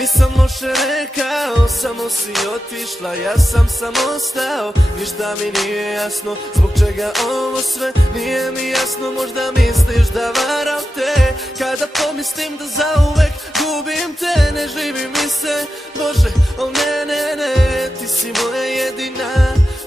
nisam loše rekao Samo si otišla, ja sam sam ostao. Ništa mi nije jasno, zbog čega ovo sve Nije mi jasno, možda misliš da varam te Kada pomislim da zauvek gubim te. Ne živi mi se, Bože, o ne, ne, ne Ti si moja jedina,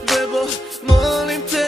bebo, molim te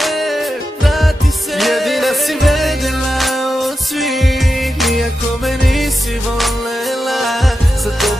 Vrati se. Jedina si vedela od svih Iako me nisi volela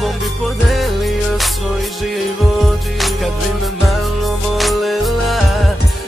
tobom bi podelio svoj život. Kad bi me malo volela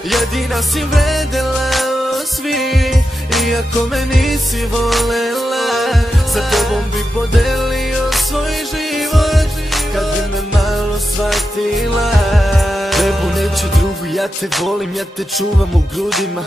Jedina si vredela od svih Iako me nisi volela. Sa tobom bi podelio svoj život. Kad bi me malo shvatila ja te volim, ja te čuvam u grudima.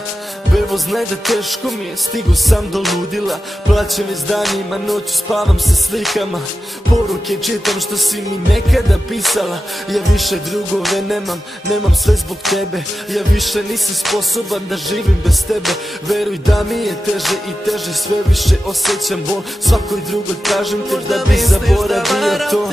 Bevo znaj da teško mi je, stigu sam do ludila. Plaćem izdanjima, noću spavam sa slikama. Poruke čitam što si mi nekada pisala. Ja više drugove nemam, nemam sve zbog tebe. Ja više nisam sposoban da živim bez tebe. Veruj da mi je teže i teže Sve više osjećam bol. Svakoj drugoj kažem te da bi zaboravio to.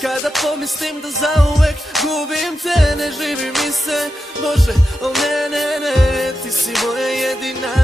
Kada pomislim da zauvek gubim te. Ne živi mi se, Bože, o ne, ne, ne Ti si moja jedina,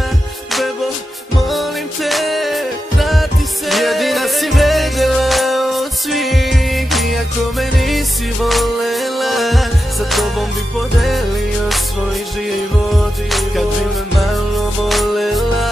bebo, molim te Vrati se Jedina si vredila od svih Iako me nisi volela. Sa tobom bi podelio svoj život Kad bi me malo volela.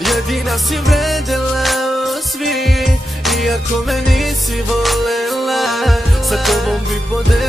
Jedina si vredila od svih Iako me nisi volela. Sa tobom bi podelio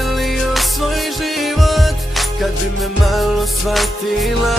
me malo shvatila.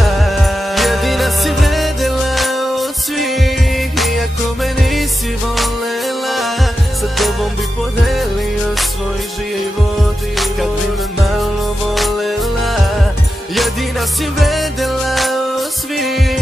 Jedina si vredila od svih Iako me nisi volela. Sa tobom bi podelio svoj život Kad bi me malo volela. Jedina si vredila od svih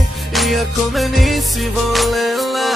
Iako me nisi volela.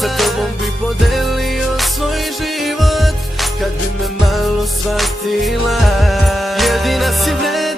Sa tobom bi podelio svoj život Kad bi me malo shvatila. Jedina si vredila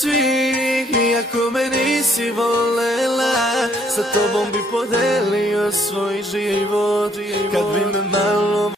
svih Iako me nisi volela Sa tobom bi podelio svoj život. Kad bi me malo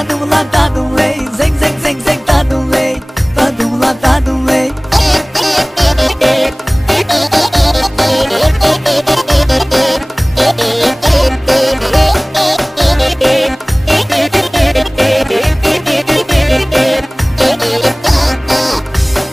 Dadula, dadule, zeg, zeg, zeg, zeg, dadule Dadula, dadule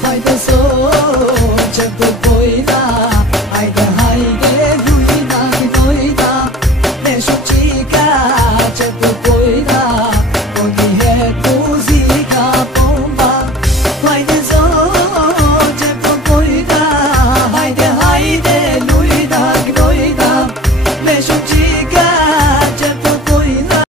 Mai de soce, după-i da